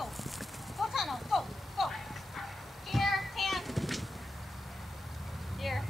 Go. Go, Tano. Go. Go. Here. Hand. Here.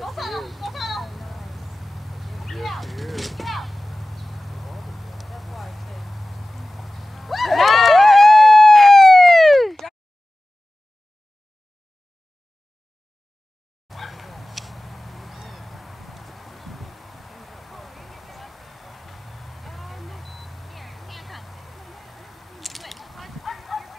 Go, Tano. Go, Tano.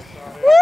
Woo!